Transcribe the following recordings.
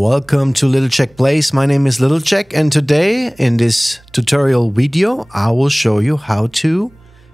welcome to Little Jack Plays. My name is Little Jack and today in this tutorial video I will show you how to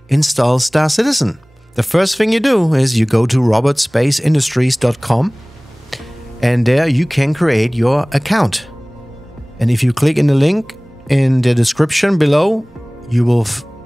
install Star Citizen. The first thing you do is you go to robertspaceindustries.com and there you can create your account. And if you click in the link in the description below, you will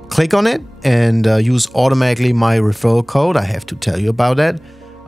click on it and uh, use automatically my referral code. I have to tell you about that.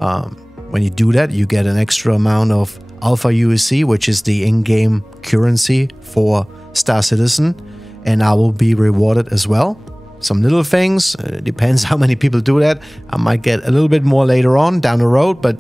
Um, when you do that, you get an extra amount of Alpha UEC, which is the in-game currency for Star Citizen, and I will be rewarded as well. Some little things, uh, depends how many people do that. I might get a little bit more later on down the road, but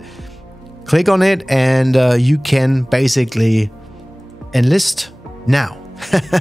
click on it and uh, you can basically enlist now.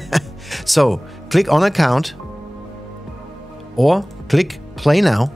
so click on account or click play now.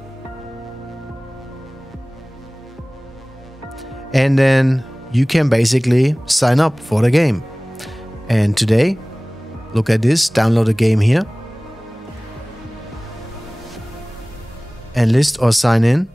And then you can basically sign up for the game. And today, look at this, download the game here. Enlist or sign in.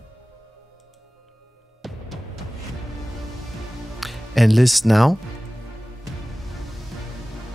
Enlist now.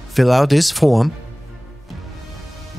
Fill out this form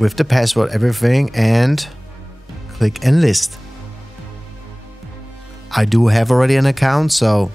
with the password, everything, and click enlist. I do have already an account, so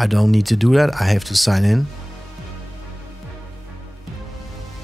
I don't need to do that. I have to sign in.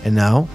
And now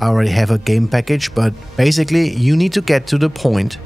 I already have a game package, but basically you need to get to the point.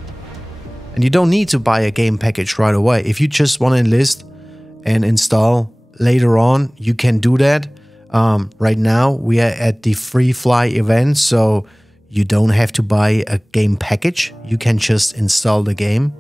and you don't need to buy a game package right away. If you just want to enlist and install later on, you can do that. Um, right now we are at the free fly event, so you don't have to buy a game package. You can just install the game.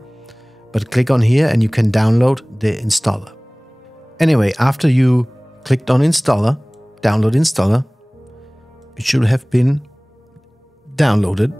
But click on here and you can download the installer. Anyway, after you clicked on installer, download installer, it should have been downloaded.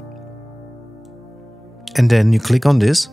And then you click on this.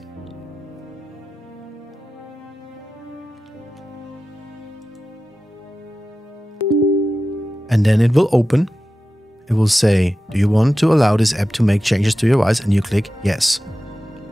And then it will open. It will say, do you want to allow this app to make changes to your device? And you click yes.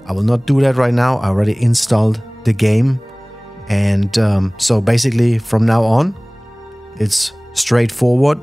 I will not do that right now. I already installed the game and um, so basically from now on, it's straightforward.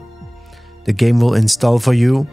The game will install for you.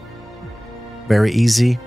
Very easy.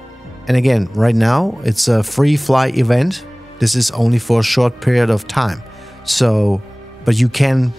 And again, right now it's a free fly event. This is only for a short period of time. So, but you can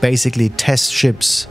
basically test ships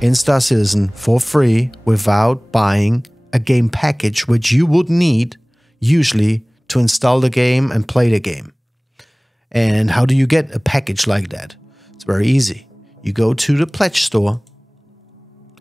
in Star Citizen for free without buying a game package, which you would need usually to install the game and play the game. And how do you get a package like that? It's very easy. You go to the pledge store.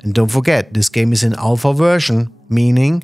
And don't forget, this game is in alpha version, meaning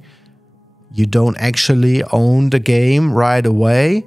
you don't actually own the game right away.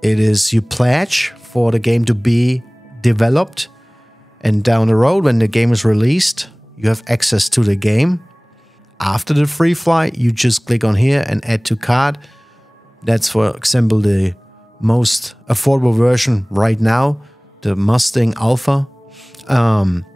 It is you pledge for the game to be developed. And down the road, when the game is released, you have access to the game. After the free flight, you just click on here and add to cart. That's for example the most affordable version right now, the Mustang Alpha. Um,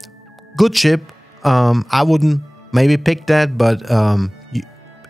good chip. Um, I wouldn't maybe pick that, but um,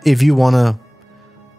if you want to,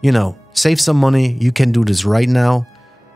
you know, save some money, you can do this right now.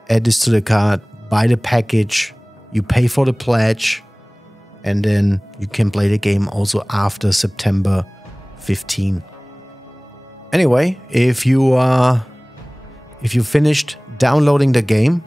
Add this to the cart, buy the package, you pay for the pledge, and then you can play the game also after September 15. Anyway, if you are if you finished downloading the game,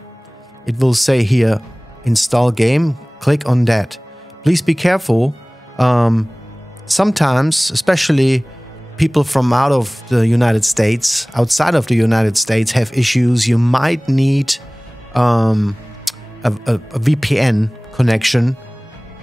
it will say here, install game, click on that. Please be careful. Um, sometimes, especially people from out of the United States, outside of the United States have issues. You might need um, a, a, a, VPN connection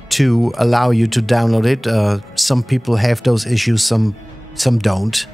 to allow you to download it. Uh, some people have those issues, some some don't.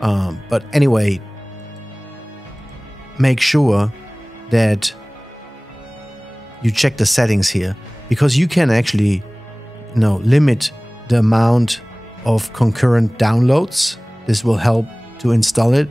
Um, but anyway, make sure that you check the settings here because you can actually you know limit the amount of concurrent downloads. This will help to install it.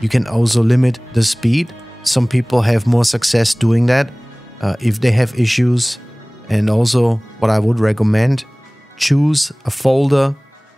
You can also limit the speed. Some people have more success doing that uh, if they have issues. And also what i would recommend choose a folder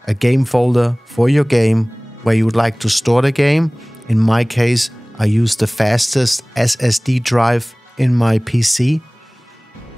a game folder for your game where you would like to store the game. In my case I use the fastest SSD drive in my PC.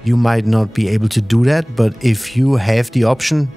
you might not be able to do that, but if you have the option,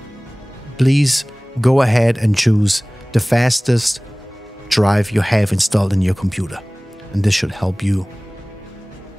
please go ahead and choose the fastest drive you have installed in your computer. And this should help you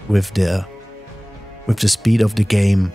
with the with the speed of the game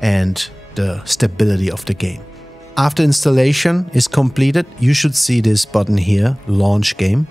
and the stability of the game. After installation is completed, you should see this button here, launch game.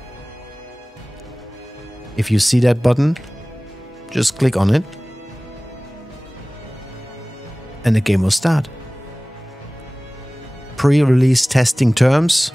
If you see that button, just click on it and the game will start. Pre-release testing terms.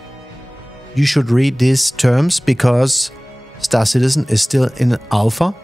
You should read these terms because Star Citizen is still in alpha.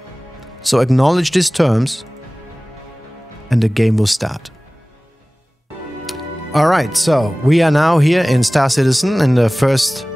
So acknowledge these terms and the game will start. All right, so we are now here in Star Citizen in the first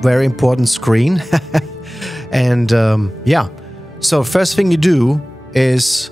very important screen. and um, yeah, so first thing you do is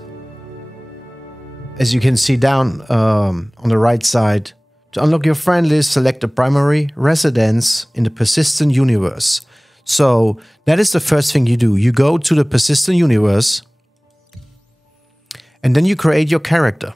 as you can see down um, on the right side, to unlock your friend list, select a primary residence in the persistent universe. So that is the first thing you do. You go to the persistent universe and then you create your character.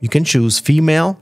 You can choose female.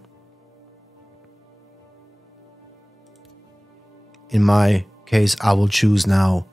In my case, I will choose now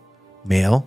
male.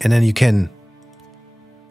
And then you can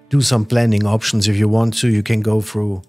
do some blending options if you want to. You can go through,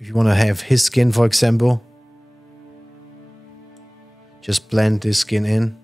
if you want to have his skin, for example, just blend this skin in.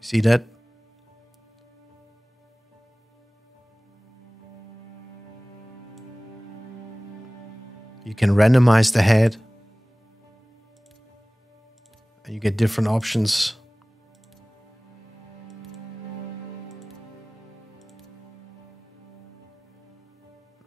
See that? You can randomize the head. And you get different options.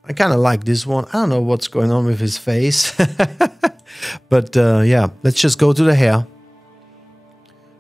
I kind of like this one. I don't know what's going on with his face. but uh, yeah, let's just go to the hair.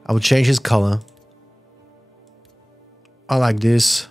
I will change his color. I like this.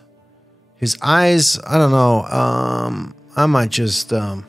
His eyes, I don't know. Um, I might just... Um,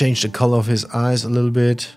change the color of his eyes a little bit.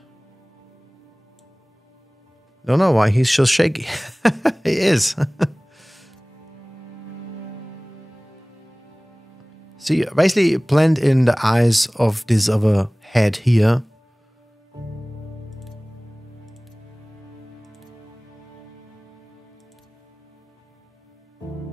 Don't know why he's so shaky. he is. See, basically blend in the eyes of this other head here.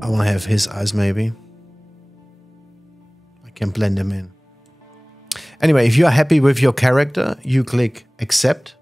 I want to have his eyes maybe. I can blend them in. Anyway, if you're happy with your character, you click accept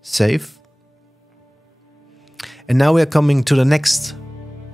save. And now we're coming to the next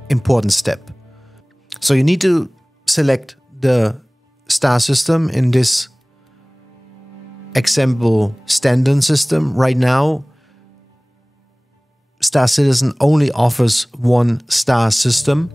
important step. So you need to select the star system in this example Stanton system. Right now, Star Citizen only offers one star system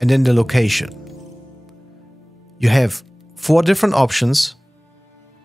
and then the location. You have four different options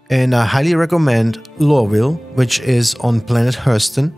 and I highly recommend Lorville, which is on planet Hurston.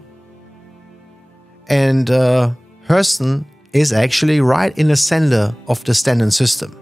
And uh, Hurston is actually right in the center of the Stanton system.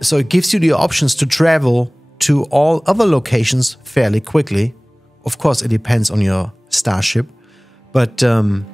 So it gives you the options to travel to all other locations fairly quickly. Of course, it depends on your starship. But um,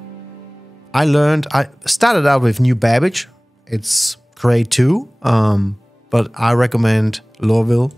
I learned, I started out with New Babbage. It's great too. Um, but I recommend Lorville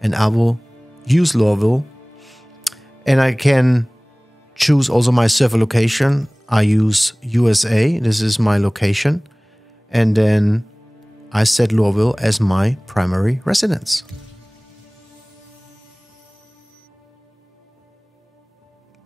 and I will use Lorville. And I can choose also my server location. I use USA. This is my location. And then I set Lorville as my primary residence.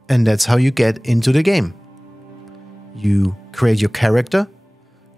And that's how you get into the game. You create your character,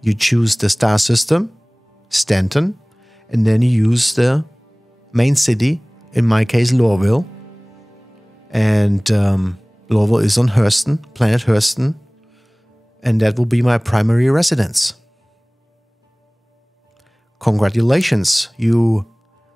you choose the star system, Stanton, and then you use the main city, in my case, Lorville. And um, Lorville is on Hurston, planet Hurston. And that will be my primary residence. Congratulations, you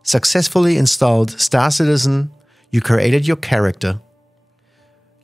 successfully installed Star Citizen, you created your character,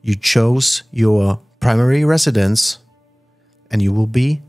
you chose your primary residence, and you will be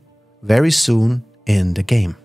very soon in the game.